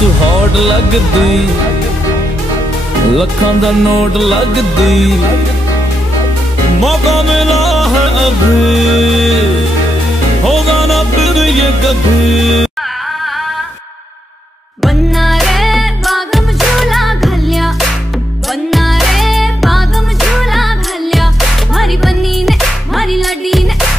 'ਚ ਹੌਟ ਲੱਗਦੀ। ਲੱਖਾਂ ਦਾ ਨੋਟ ਲੱਗਦੀ। ਮੌਕਾ ਮਿਲਾ ਹੈ ਅਭੀ।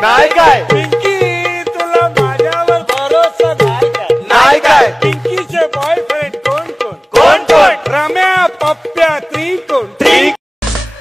नाही काय नाही काय पिंकी तुला माझ्यावर भरोसा नाही काय नाही काय पिंकीचे बॉयफ्रेंड कोण कोण कोण कोण रम्या पप्प्या त्रिकोण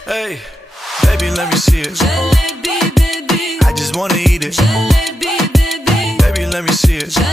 Hey, baby, let me see it. I just wanna eat it. Baby, let me see it. No,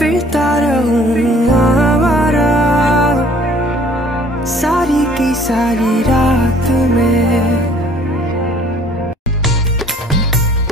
फिरता रहूँ, आवारा। सारी की सारी रात में।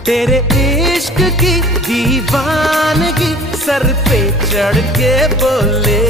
तेरे इश्क की दीवानगी सर पे चढ़ के बोले,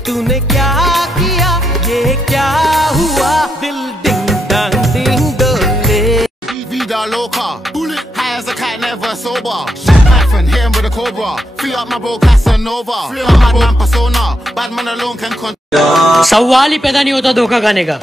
तूने क्या किया, ये क्या हुआ? दिल cobra. Free up my bro Casanova. Free up my man persona. Bad man alone can control. सवाल ही पैदा नहीं होता धोखा खाने का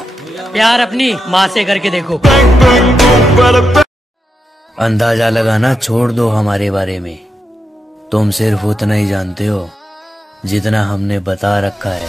प्यार अपनी माँ से करके देखो अंदाज़ा लगाना छोड़ दो हमारे बारे में तुम सिर्फ़ उतना ही जानते हो जितना हमने बता रखा है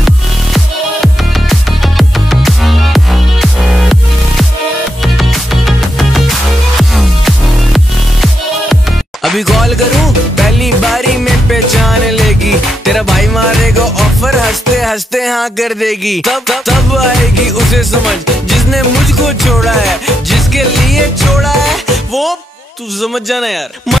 अभी कॉल करूँ? पहली बारी में पहचान लेगी। तेरा भाई मारेगा ऑफ़र हँसते हँसते हाँ कर देगी। तब तब तब आएगी उसे समझ, जिसने मुझको छोड़ा है, जिसके लिए छोड़ा है, वो तू समझ जाना यार।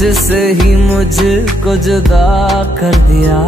मुझसे ही मुझको जुदा कर दिया।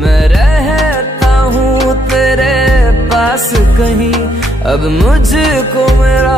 मैं रहता हूँ तेरे पास कहीं। अब मुझको मेरा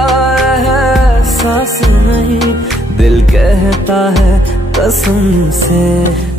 एहसास नहीं। दिल कहता है कसम से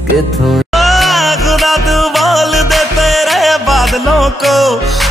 कि थोड़ा खुदा तू बोल दे तेरे बादलों को।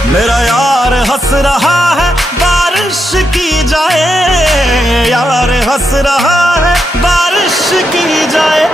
मेरा यार हंस रहा है, बारिश की जाए। यार हंस रहा है, बारिश की जाए।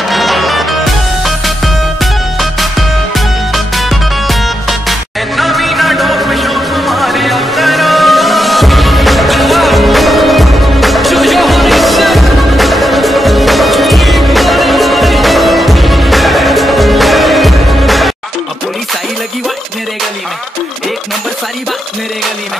लगी बात मेरे गली में। एक नंबर सारी बात मेरे गली में।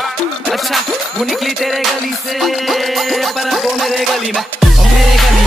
अच्छा वो निकली तेरे गली से, पर वो मेरे गली में। मेरे गली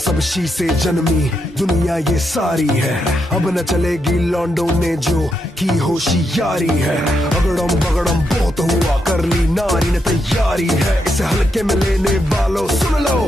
सब शी से जन्मी दुनिया ये सारी है। अब न चलेगी लॉन्डो ने जो की होशियारी है। अगड़म बगड़म बहुत हुआ कर ली नारी ने तैयारी है। इसे हल्के में लेने वालों सुन लो।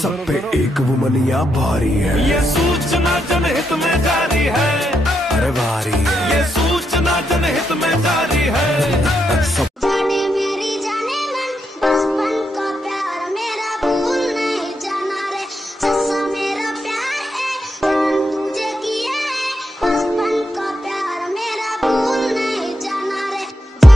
सब पे एक वुमनिया भारी है। ये सूचना जनहित में जारी है। अरे भारी है। ये सूचना जनहित में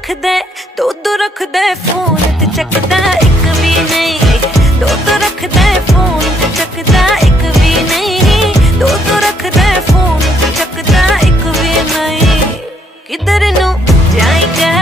रख दे दो रख दे फ़ोन ते एक भी नहीं। दो रख दे फ़ोन ते एक भी नहीं। दो रख दे फ़ोन ते एक भी नहीं। किधर नु जाएगा?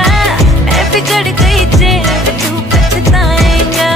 मैं बिगड़ गई जेब, तू पछताएगा।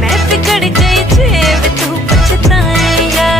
मैं बिगड़ गई जेब, तू पछताएगा।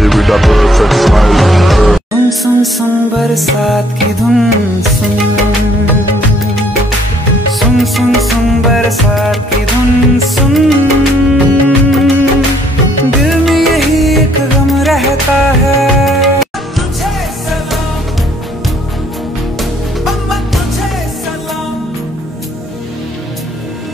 baby with a perfect smile. सुन सुन बरसात की धुन